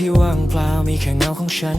ที่ว่างเปล่ามีแค่เงาของฉัน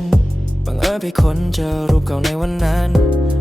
บังเอิญไปค้นเจอรูปเก่าในวันนั้น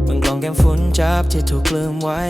บนกล่องแก้มฝุ่นจับที่ถูกลืมไว้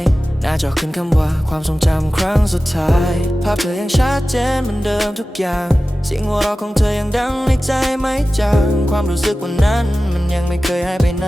หน้าจอขึ้นคำว่าความทรงจำครั้งสุดท้าย ภาพเธอยังชัดเจนเหมือนเดิมทุกอย่างเสียงหัวเราะของเธอยังดังในใจไม่จางความรู้สึกวันนั้นมันยังไม่เคยหายไปไหน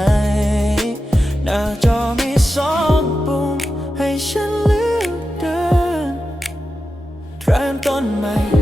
หน้าจอมีสองปุ่มให้ฉันเลือกเดินเริ่มต้นใหม่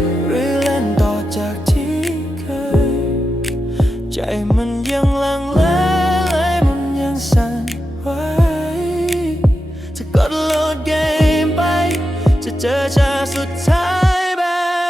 เจอฉากสุดท้ายแบ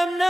บไหน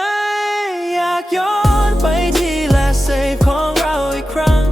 อยากย้อนไปที่แลาเซฟของเราอีกครั้ง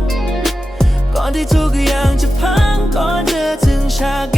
ก่อนที่ทุกอย่างจะพังก่อนเจอถึงฉาก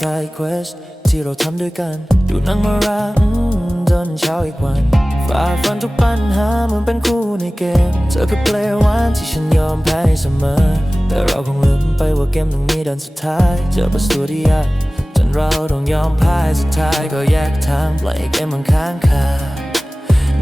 จำได้ทุกไซด์เควสที่เราทำด้วยกัน ดูนังมาราอืมจนเช้าอีกวันฝ่าฟันทุกปัญหาเหมือนเป็นคู่ในเกม เธอคือเพลย์วันที่ฉันยอมแพ้เสมอ แต่เราคงลืมไปว่าเกมต้องมีดันสุดท้าย เจอบทสวดที่ยากจนเราต้องยอมพ่ายสุดท้ายก็แยกทางปล่อยเกมมันค้างคา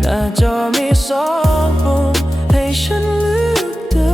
หน้าจอมีสองปุ่มให้ฉันเลือกเดิ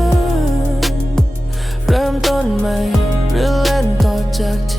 นเริ่มต้นใหม่หรือเล่นต่อจาก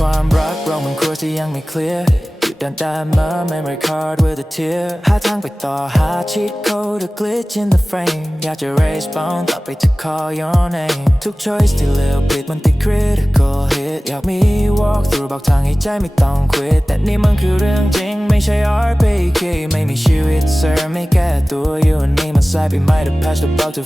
ความรักเรามันควรจะยังไม่เคลียร์หยุดเดินตามมา memory card with a tear หาทางไปต่อหา cheat code a glitch in the frame อยากจะ raise bone ต่อไปจะ call your name ทุก choice ที่เลือกผิดมันติด critical hit อยากมี walk through บอกทางให้ใจไม่ต้อง quit แต่นี่มันคือเรื่องจริงไม่ใช่ RPG ไม่มีชีวิตเสริมไม่แก้ตัวอยู่นี่มันสายไปไม่ได้ patch about to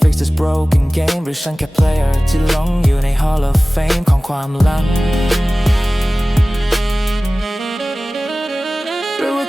fix this broken game หรือฉันแค่ player ที่หลงอยู่ใน hall of fame ของความหลัง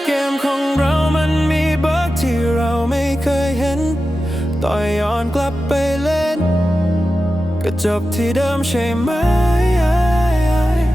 เกมของเรามันมีบั๊กที่เราไม่เคยเห็น ต่อยย้อนกลับไปเล่น ก็จบที่เดิมใช่ไหม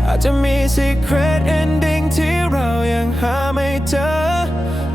อาจจะมี secret ending ที่เรายังหาไม่เจอ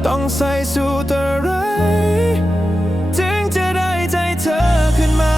ต้องใส่สูตรอะไรถึงจะได้ใจเธอขึ้นมา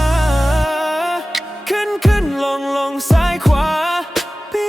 ขึ้นขึ้นลงลงซ้ายขวา Be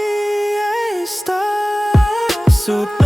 a star สุด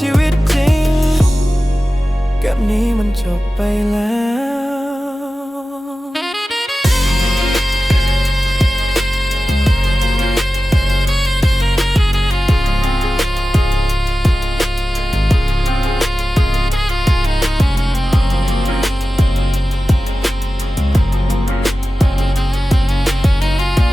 ชีวิตจริง กับนี้มันจบไปแล้ว